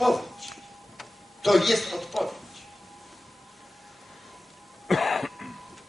odpowiedź. To jest odpowiedź.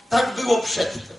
Tak było przedtem.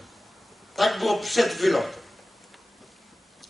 Tak było przed wylotem.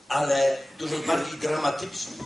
Ale dużo bardziej dramatycznie,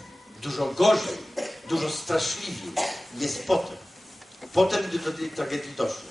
dużo gorzej, dużo straszliwiej jest potem. Potem, gdy do tej tragedii doszło.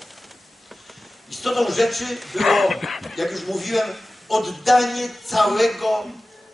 Istotą rzeczy było, jak już mówiłem, oddanie całego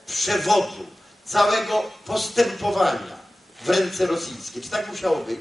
przewodu, całego postępowania w ręce rosyjskie. Czy tak musiało być?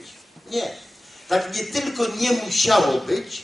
Nie. Tak nie tylko nie musiało być,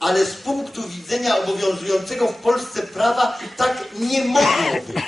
ale z punktu widzenia obowiązującego w Polsce prawa tak nie mogło być.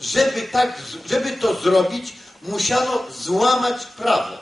Żeby, tak, żeby to zrobić, musiano złamać prawo.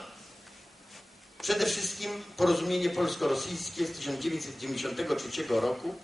Przede wszystkim porozumienie polsko-rosyjskie z 1993 roku,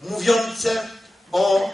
mówiące o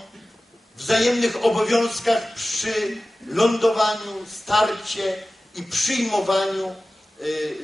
wzajemnych obowiązkach przy lądowaniu, starcie i przyjmowaniu y,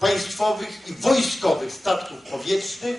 państwowych i wojskowych statków powietrznych,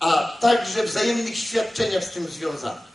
a także wzajemnych świadczeniach z tym związanych.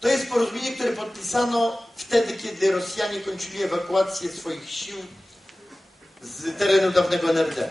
To jest porozumienie, które podpisano wtedy, kiedy Rosjanie kończyli ewakuację swoich sił z terenu dawnego NRD.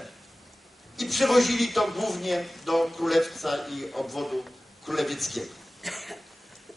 I przewozili to głównie do Królewca i obwodu królewieckiego.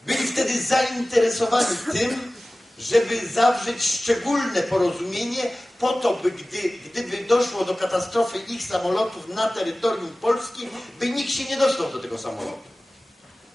Byli wtedy zainteresowani tym, żeby zawrzeć szczególne porozumienie po to, by gdy, gdyby doszło do katastrofy ich samolotów na terytorium Polski, by nikt się nie dostał do tego samolotu.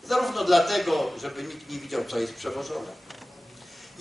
Zarówno dlatego, żeby nikt nie widział, co jest przewożone,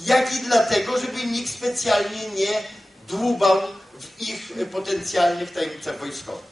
jak i dlatego, żeby nikt specjalnie nie dłubał w ich potencjalnych tajemnicach wojskowych.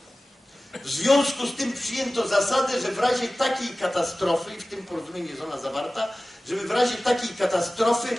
W związku z tym przyjęto zasadę, że w razie takiej katastrofy, i w tym porozumieniu jest ona zawarta, żeby w razie takiej katastrofy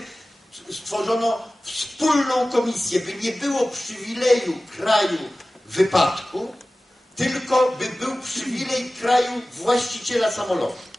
stworzono wspólną komisję, by nie było przywileju kraju wypadku, tylko by był przywilej kraju właściciela samolotu.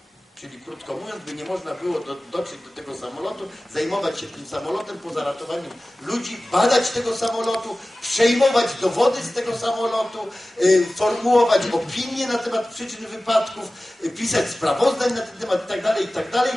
Czyli krótko mówiąc, by nie można było do, dotrzeć do tego samolotu, zajmować się tym samolotem po zaratowaniu ludzi, badać tego samolotu, przejmować dowody z tego samolotu, y, formułować opinie na temat przyczyn wypadków, y, pisać sprawozdań na ten temat itd., tak itd., tak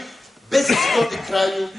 bez zgody kraju,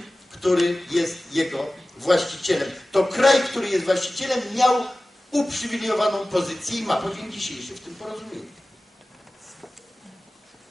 który jest jego właścicielem. To kraj, który jest właścicielem, miał uprzywilejowaną pozycję i ma po dzień dzisiejszy w tym porozumieniu.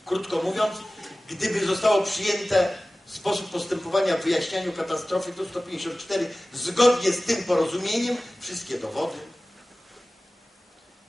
Krótko mówiąc, gdyby zostało przyjęte sposób postępowania w wyjaśnianiu katastrofy tu 154 zgodnie z tym porozumieniem, wszystkie dowody,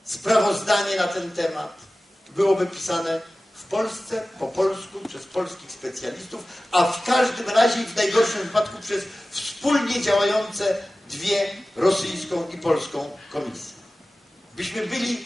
sprawozdanie na ten temat byłoby pisane w Polsce, po polsku, przez polskich specjalistów, a w każdym razie i w najgorszym wypadku przez wspólnie działające dwie rosyjską i polską komisje. Byśmy byli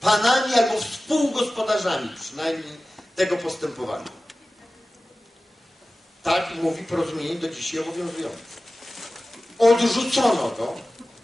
panami albo współgospodarzami przynajmniej tego postępowania. Tak mówi porozumienie do dzisiaj obowiązujące. Odrzucono go,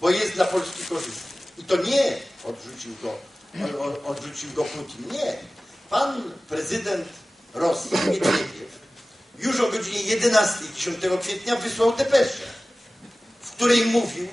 bo jest dla Polski korzystny. I to nie odrzucił go, odrzucił go Putin. Nie. Pan prezydent Rosji, Miedwiediew, już o godzinie 11 10 kwietnia wysłał depeszę, w której mówił,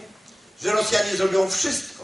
że Rosjanie zrobią wszystko.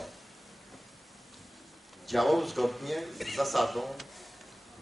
Działał zgodnie z zasadą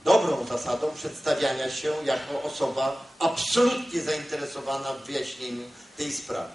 dobrą zasadą przedstawiania się jako osoba absolutnie zainteresowana w wyjaśnieniu tej sprawy.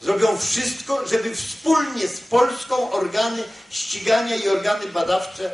Zrobią wszystko, żeby wspólnie z Polską organy ścigania i organy badawcze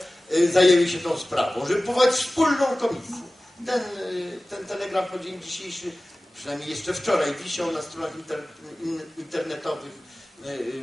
zajęły się tą sprawą, żeby powołać wspólną komisję. Ten, y, ten telegram po dzień dzisiejszy, przynajmniej jeszcze wczoraj, wisiał na stronach inter, internetowych y,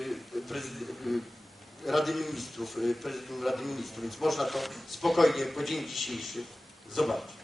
Rady Ministrów, y, prezydium Rady Ministrów, więc można to spokojnie po dzień dzisiejszy zobaczyć.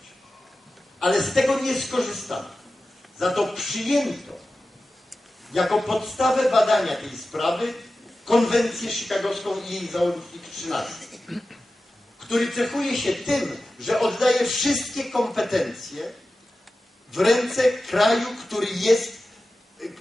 Ale z tego nie skorzystano. Za to przyjęto jako podstawę badania tej sprawy konwencję chicagowską i jej załącznik 13, który cechuje się tym, że oddaje wszystkie kompetencje w ręce kraju, który jest,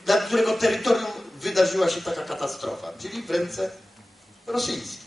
na którego terytorium wydarzyła się taka katastrofa, czyli w ręce rosyjski.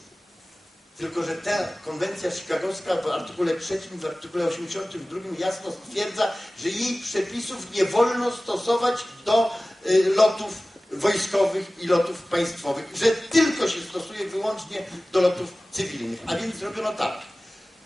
Tylko, że ta konwencja chicagowska w artykule 3, w artykule 82 jasno stwierdza, że jej przepisów nie wolno stosować do y, lotów wojskowych i lotów państwowych, że tylko się stosuje wyłącznie do lotów cywilnych. A więc zrobiono tak.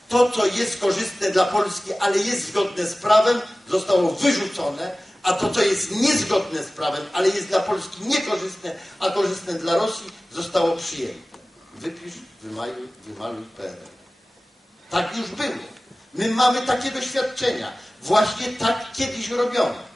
To, co jest korzystne dla Polski, ale jest zgodne z prawem, zostało wyrzucone, a to, co jest niezgodne z prawem, ale jest dla Polski niekorzystne, a korzystne dla Rosji, zostało przyjęte. Wypisz, wymaluj, wymaluj PRL. Tak już było. My mamy takie doświadczenia. Właśnie tak kiedyś robiono.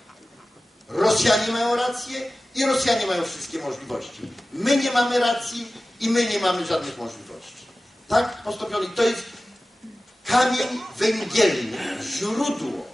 Rosjanie mają rację i Rosjanie mają wszystkie możliwości. My nie mamy racji i my nie mamy żadnych możliwości. Tak postąpiono. I to jest kamień węgielny, źródło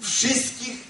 wszystkich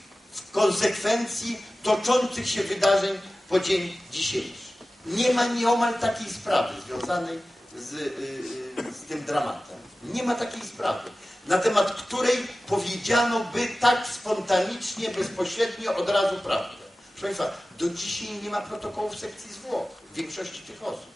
konsekwencji toczących się wydarzeń po dzień dzisiejszy. Nie ma nieomal takiej sprawy związanej z, yy, z tym dramatem. Nie ma takiej sprawy, na temat której powiedziano by tak spontanicznie, bezpośrednio od razu prawdę. Proszę Państwa, do dzisiaj nie ma protokołów sekcji zwłok w większości tych osób.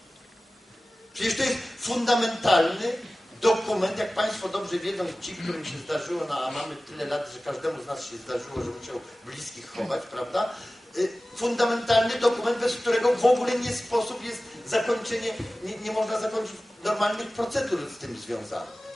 Przecież to jest fundamentalny dokument, jak Państwo dobrze wiedzą, ci, którym się zdarzyło, no, a mamy tyle lat, że każdemu z nas się zdarzyło, że musiał bliskich chować, prawda? Y, fundamentalny dokument, bez którego w ogóle nie sposób jest zakończenie, nie, nie można zakończyć normalnych procedur z tym związanych.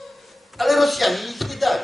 Ale Rosjanie nic nie dali.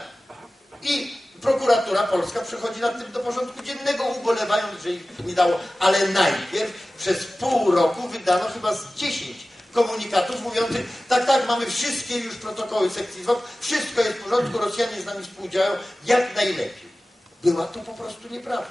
Prokuratura polska przechodzi nad tym do porządku dziennego, ubolewając, że ich nie dało. Ale najpierw przez pół roku wydano chyba z 10 komunikatów mówiących, tak, tak, mamy wszystkie już protokoły sekcji zwłok, wszystko jest w porządku, Rosjanie z nami współdziałają jak najlepiej. Była to po prostu nieprawda.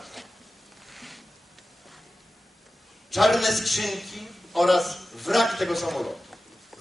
Czarne skrzynki oraz wrak tego samolotu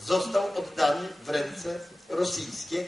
został oddany w ręce rosyjskie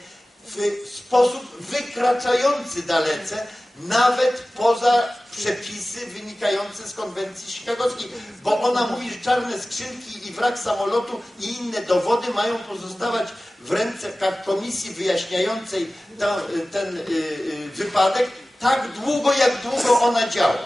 w sposób wykraczający dalece nawet poza przepisy wynikające z konwencji chicagowskiej, bo ona mówi, że czarne skrzynki i wrak samolotu i inne dowody mają pozostawać w rękach komisji wyjaśniającej ta, ten y, y, wypadek tak długo, jak długo ona działa.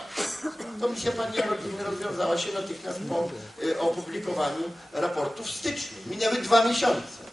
Komisja Pani Rodziny rozwiązała się natychmiast po y, opublikowaniu raportu w styczniu. Minęły dwa miesiące.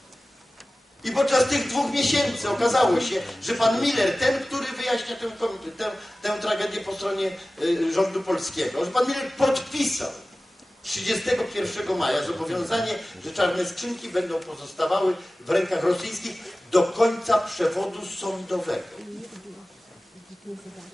I podczas tych dwóch miesięcy okazało się, że pan Miller, ten, który wyjaśnia tę, tę, tę tragedię po stronie y, rządu polskiego, że pan Miller podpisał 31 maja zobowiązanie, że czarne skrzynki będą pozostawały w rękach rosyjskich do końca przewodu sądowego.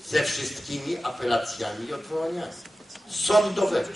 Ze wszystkimi apelacjami i odwołaniami. Sądowego.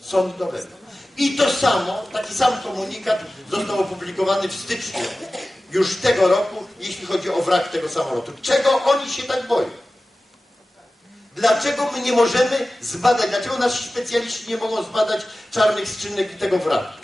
Sądowego. I to samo, taki sam komunikat został opublikowany w styczniu już tego roku, jeśli chodzi o wrak tego samolotu. Czego oni się tak boją? Dlaczego my nie możemy zbadać, dlaczego nasi specjaliści nie mogą zbadać czarnych skrzynek i tego wraku?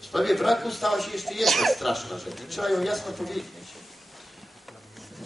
W sprawie wraku stała się jeszcze jedna straszna rzecz trzeba ją jasno powiedzieć.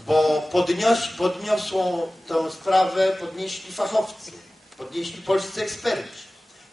Bo podnios, podniosłą tę sprawę, podnieśli fachowcy, podnieśli polscy eksperci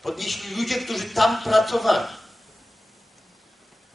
podnieśli ludzie, którzy tam pracowali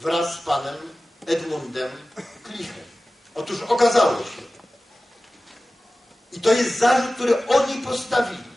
wraz z panem Edmundem Klichem. Otóż okazało się, i to jest zarzut, który oni postawili.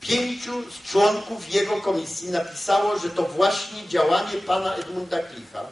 Pięciu z członków jego komisji napisało, że to właśnie działanie pana Edmunda Klicha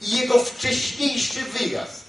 i jego wcześniejszy wyjazd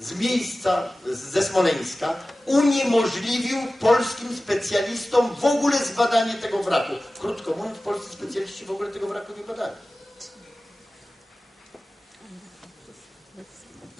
z miejsca, ze Smoleńska, uniemożliwił polskim specjalistom w ogóle zbadanie tego wraku. Krótko mówiąc, polscy specjaliści w ogóle tego wraku nie badali.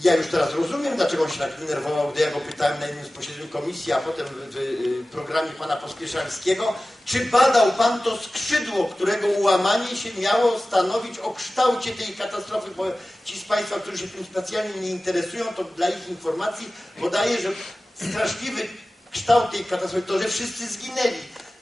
Ja już teraz rozumiem, dlaczego on się tak denerwował, gdy ja go pytałem na jednym z posiedzeń komisji, a potem w programie pana Pospieszalskiego, czy badał pan to skrzydło, którego ułamanie się miało stanowić o kształcie tej katastrofy, bo ci z Państwa, którzy się tym specjalnie nie interesują, to dla ich informacji podaje, że straszliwy kształt tej katastrofy, to, że wszyscy zginęli,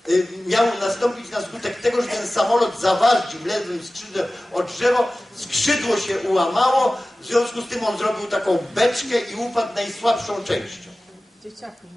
y, miał nastąpić na skutek tego, że ten samolot zawardził lewym skrzydłem o drzewo, skrzydło się ułamało, w związku z tym on zrobił taką beczkę i upadł najsłabszą częścią.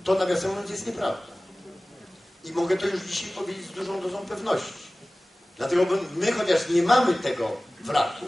To nawiasem mówiąc jest nieprawda. I mogę to już dzisiaj powiedzieć z dużą dozą pewności. Dlatego my, chociaż nie mamy tego wraku,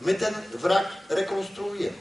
my ten wrak rekonstruujemy.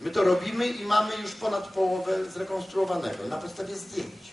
My to robimy i mamy już ponad połowę zrekonstruowanego na podstawie zdjęć.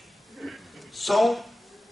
Są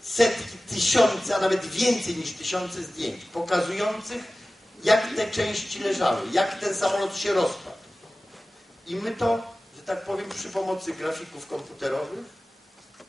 setki, tysiące, a nawet więcej niż tysiące zdjęć pokazujących, jak te części leżały, jak ten samolot się rozpadł. I my to, że tak powiem, przy pomocy grafików komputerowych,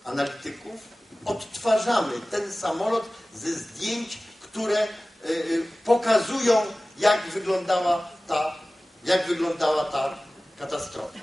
analityków, odtwarzamy ten samolot ze zdjęć, które y, y, pokazują, jak wyglądała ta, jak wyglądała ta katastrofa.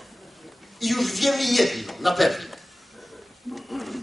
I już wiemy jedno, na pewno.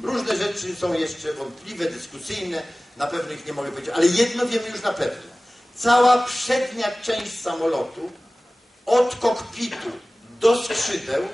Różne rzeczy są jeszcze wątpliwe, dyskusyjne, na pewno ich nie mogę powiedzieć, ale jedno wiemy już na pewno. Cała przednia część samolotu od kokpitu do skrzydeł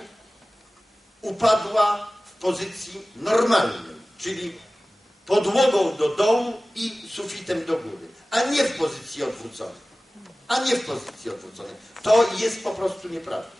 upadła w pozycji normalnej, czyli podłogą do dołu i sufitem do góry, a nie w pozycji odwróconej. A nie w pozycji odwróconej. To jest po prostu nieprawda.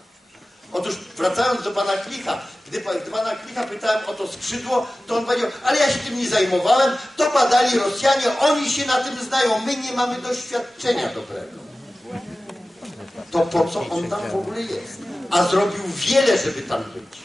Otóż wracając do pana Klicha, gdy, gdy pana Klicha pytałem o to skrzydło, to on powiedział, ale ja się tym nie zajmowałem, to badali Rosjanie, oni się na tym znają, my nie mamy doświadczenia dobrego. To po co on tam w ogóle jest? A zrobił wiele, żeby tam być.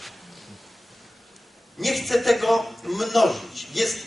Nie chcę tego mnożyć. Jest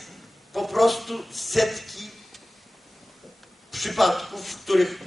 po prostu setki przypadków, w których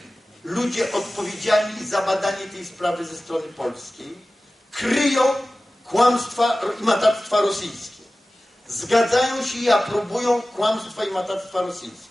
ludzie odpowiedzialni za badanie tej sprawy ze strony polskiej kryją kłamstwa i matactwa rosyjskie. Zgadzają się i aprobują kłamstwa i matactwa rosyjskie.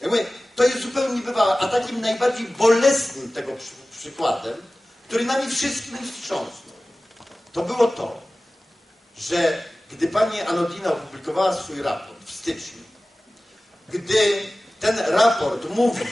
Ja mówię, to jest zupełnie niebywałe, a takim najbardziej bolesnym tego przy, przykładem, który nami wszystkimi wstrząsnął, to było to, że gdy pani Anodina opublikowała swój raport w styczniu, gdy ten raport mówi,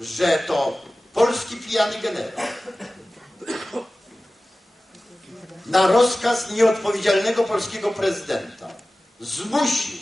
że to polski pijany generał na rozkaz nieodpowiedzialnego polskiego prezydenta zmusił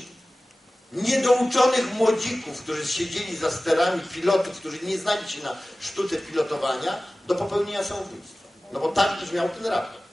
niedouczonych młodzików, którzy siedzieli za sterami pilotów, którzy nie znali się na sztuce pilotowania, do popełnienia samobójstwa. No bo tak brzmiał ten raport.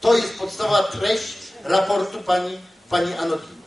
To jest podstawowa treść raportu pani, pani Anodiny.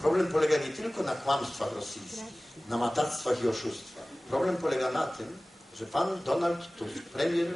Problem polega nie tylko na kłamstwach rosyjskich, na matactwach i oszustwach. Problem polega na tym, że pan Donald Tusk, premier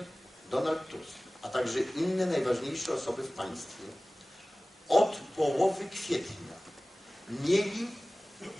Donald Tusk, a także inne najważniejsze osoby w państwie od połowy kwietnia mieli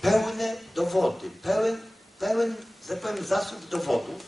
pełne dowody, pełen, pełen, tak powiem, zasób dowodów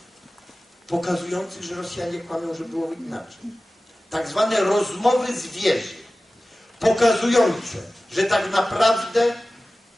pokazujących, że Rosjanie kłamią, że było inaczej. Tak zwane rozmowy z wieży, pokazujące, że tak naprawdę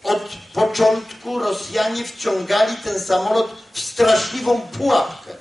od początku Rosjanie wciągali ten samolot w straszliwą pułapkę.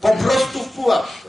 Po prostu w pułapkę.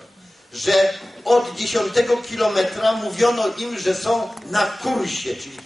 Że od 10 kilometra mówiono im, że są na kursie, czyli,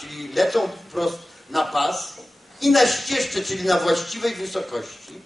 czyli lecą wprost na pas i na ścieżce, czyli na właściwej wysokości.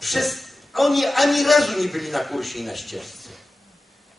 Przez, oni ani razu nie byli na kursie i na ścieżce.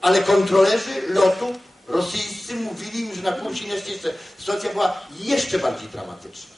Ale kontrolerzy lotu rosyjscy mówili im, że na kursie i na ścieżce sytuacja była jeszcze bardziej dramatyczna.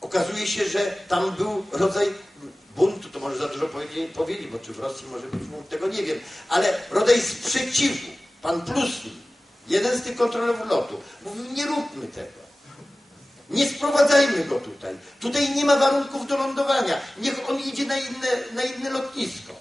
Okazuje się, że tam był rodzaj buntu, to może za dużo powiedzieć, bo czy w Rosji może być bunt, tego nie wiem, ale rodzaj sprzeciwu. Pan Plusny, jeden z tych kontrolerów lotu, mówił, nie róbmy tego. Nie sprowadzajmy go tutaj. Tutaj nie ma warunków do lądowania. Niech on idzie na inne, na inne lotnisko.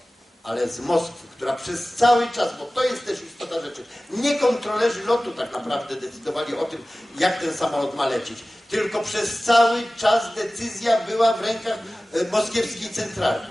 Ale z Moskwy, która przez cały czas, bo to jest też istota rzeczy, nie kontrolerzy lotu tak naprawdę decydowali o tym, jak ten samolot ma lecieć, tylko przez cały czas decyzja była w rękach e, moskiewskiej centrali.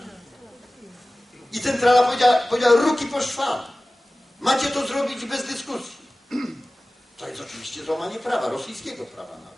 I centrala powiedziała, powiedziała ruki po. Macie to zrobić bez dyskusji. To jest oczywiście złamanie prawa, rosyjskiego prawa nawet.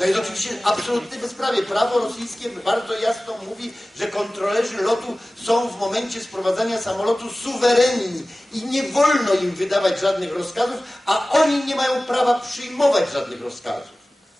To jest oczywiście absolutne bezprawie. Prawo rosyjskie bardzo jasno mówi, że kontrolerzy lotu są w momencie sprowadzania samolotu suwerenni i nie wolno im wydawać żadnych rozkazów, a oni nie mają prawa przyjmować żadnych rozkazów.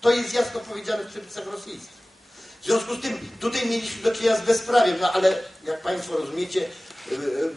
To jest jasno powiedziane w przepisach rosyjskich. W związku z tym tutaj mieliśmy do czynienia z bezprawiem, no ale jak Państwo rozumiecie,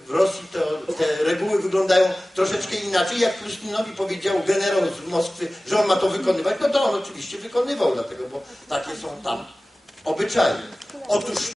w Rosji to, te reguły wyglądają troszeczkę inaczej. Jak Krustinowi powiedział generał z Moskwy, że on ma to wykonywać, no to on oczywiście wykonywał, dlatego, bo takie są tam obyczaje. Otóż